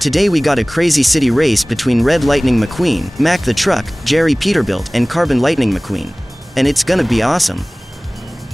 Today we got a crazy city race between Red Lightning McQueen, Mack the Truck, Jerry Peterbilt, and Carbon Lightning McQueen. And it's gonna be awesome.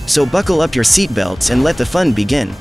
So buckle up your seatbelts and let the fun begin.